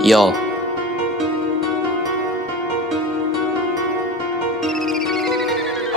有。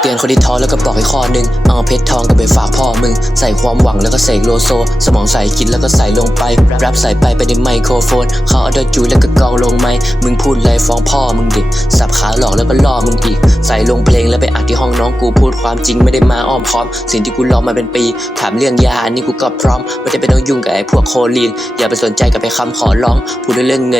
เตือนคนที่ท้อแล้วก็บอกให้ข้อหนึ่งเอาเพชรทองกับไปฝากพ่อมึง ใส่ความหวังแล้วก็เสกโลโซ สมองใส่คิดแล้วก็ใส่ลงไปรับใส่ไปไปในไมโครโฟน เขาเอาดอจูแล้วก็กองลงไม้มึงพูดอะไรฟ้องพ่อมึงดิ สับขาหลอกแล้วก็ล่อมึงอีก ใส่ลงเพลงแล้วไปอัดที่ห้องน้องกูพูดความจริงไม่ได้มาอ้อมค้อม สิ่งที่กูรอมาเป็นปี ถามเรื่องยาอันนี้กูก็พร้อม ไม่จำเป็นต้องยุ่งกับไอ้พวกโคลีน อย่าไปสนใจกับไปคำขอร้อง พูดเรื่องเงิ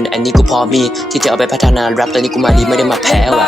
น อันนี้กูพอมี ที่จะเอาไปพัฒนาแรปตอนนี้กูมาดีไม่ได้มาแพ้ว่ะ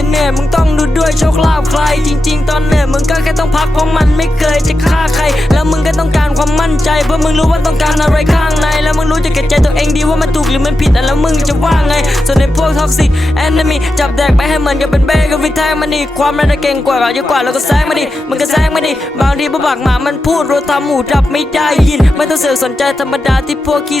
เวลามึงอาจจะเหนื่อยมึงต้องดูด้วยโชคลาภใคร จริง ๆ ตอนเหนื่อยมึงก็แค่ต้องพักเพราะมันไม่เคยจะฆ่าใคร แล้วมึงก็ต้องการความมั่นใจ เพราะมึงรู้ว่าต้องการอะไรข้างใน แล้วมึงรู้จะเก็บใจตัวเองดีว่ามันถูกหรือมันผิดอะแล้วมึงจะว่าไง ส่วนในพวกท็อกซิกแอนมีจับแดกไปให้เหมือนกับเป็นเบ้ กับวิแทงมันอีกความน่าจะเก่งกว่าเยอะกว่าแล้วก็แซงมาดิมึงก็แซงมาดิบางทีพวกบักหมามันพูดเราทำหูดับไม่ได้ยิน ไม่ต้องเสือกสนใจธรรมดาที่พวกขี้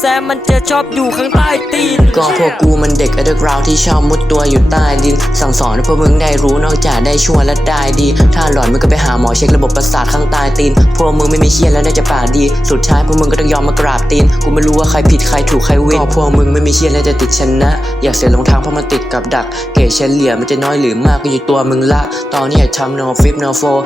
แซมมันจะชอบอยู่ข้างใต้ตีนก็พวกกูมันเด็กอันเดอร์กราวที่ชอบมุดตัวอยู่ใต้ดิน สั่งสอนให้พวกมึงได้รู้นอกจากได้ชั่วและได้ดี ถ้าหลอนมึงก็ไปหาหมอเช็คระบบประสาทข้างใต้ตีน พวกมึงไม่มีเชี่ยแล้วน่าจะปากดี สุดท้ายพวกมึงก็ต้องยอมมากราบตีน กูไม่รู้ว่าใครผิดใครถูกใครเว้นก็พวกมึงไม่มีเชี่ยแล้วจะติดชนะ อยากเสียลงทางเพราะมันติดกับดัก เกรดเฉลี่ยมันจะน้อยหรือมากก็อยู่ตัวมึงละ ตอนนี้อยาทำ no flip no four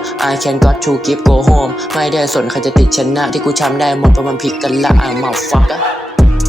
I can got to give go home ไม่ได้สนใครจะติดชนะ ที่กูทำได้หมดเพราะมันผิดกันละอะ motherfucker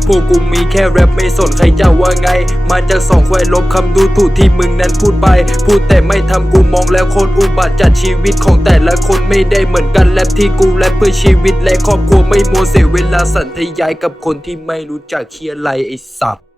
พวกกูมีแค่แรปไม่สนใครจะว่าไง มาจากสองควายลบคำดูถูกที่มึงนั้นพูดไป พูดแต่ไม่ทำกูมองแล้วโคนอุบัติจัดชีวิตของแต่ละคนไม่ได้เหมือนกันแรปที่กูแรปเพื่อชีวิตและครอบครัวไม่มัวเสียเวลาสันทยายกับคนที่ไม่รู้จักเคียร์ไรไอสัตว์